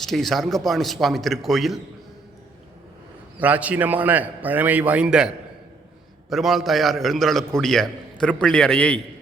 ஸ்ரீ சரங்கபாணி சுவாமி திருக்கோயில் பிராச்சீனமான பழமை வாய்ந்த பெருமாள் தாயார் எழுந்தருளக்கூடிய திருப்பள்ளி அறையை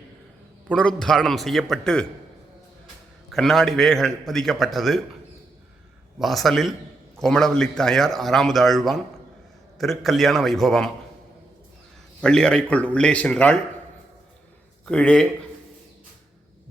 புனருத்தாரணம் செய்யப்பட்டு கண்ணாடி வேகள் பதிக்கப்பட்டது. வாசலில் கோமளவல்லி தாயார் ஆறாமது ஆழ்வான் திருக்கல்யாண வைபவம். வெள்ளியறைக்குள் உள்ளே சென்றாள். கீழே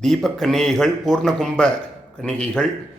தீபக் கன்னிகைகள் பூர்ணகும்ப கன்னிகைகள்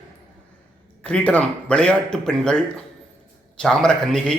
கிரீட்டனம் விளையாட்டு பெண்கள் சாமர கன்னிகை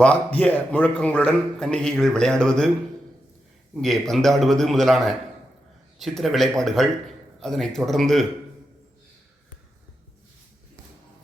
வாத்திய முழக்கங்களுடன் கன்னிகைகள் விளையாடுவது இங்கே பந்தாடுவது முதலான சித்திர வேலைப்பாடுகள் அதனைத் தொடர்ந்து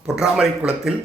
பொற்றாமரை குளத்தில்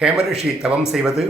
ஹேமரிஷி தவம் செய்வது.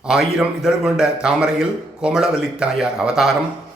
ஆயிரம் இதழ் கொண்ட தாமரையில் கோமளவல்லி தாயார் அவதாரம்.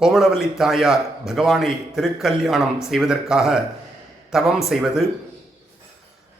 கோமளவல்லி தாயார் பகவானை திருக்கல்யாணம் செய்வதற்காக தவம் செய்வது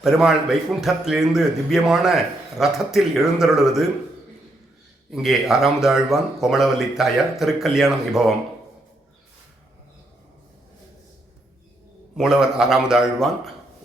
பெருமாள் வைகுண்டத்திலிருந்து திவ்யமான ரதத்தில் எழுந்தருளுவது. இங்கே ஆறாமது ஆழ்வான் கோமளவல்லி தாயார் திருக்கல்யாணம் விபவம். மூலவர் ஆறாமது ஆழ்வான்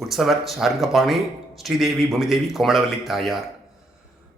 உற்சவர் சார்கபாணி ஸ்ரீதேவி பூமிதேவி கோமளவல்லி தாயார்.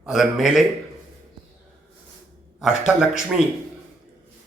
அதன் மேலே அஷ்டலக்ஷ்மி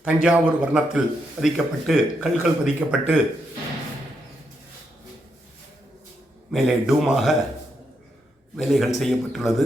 தஞ்சாவூர் வர்ணத்தில் பதிக்கப்பட்டு கல்கள் பதிக்கப்பட்டு மேலே டூமாக வேலைகள் செய்யப்பட்டுள்ளது.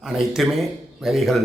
அனைத்துமே வேலைகள்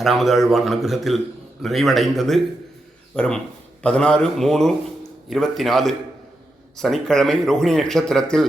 ஆறாமது ஆழ்வான் அனுகிரகத்தில் நிறைவடைந்தது. வரும் பதினாறு மூணு இருபத்தி நாலு சனிக்கிழமை ரோகிணி நட்சத்திரத்தில்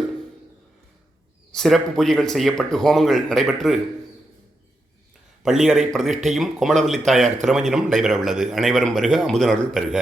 சிறப்பு பூஜைகள் செய்யப்பட்டு ஹோமங்கள் நடைபெற்று பள்ளியறை பிரதிஷ்டையும் கோமளவல்லி தாயார் திருமஞ்சனம் நடைபெறவுள்ளது. அனைவரும் வருக அமுதனருள் பெறுக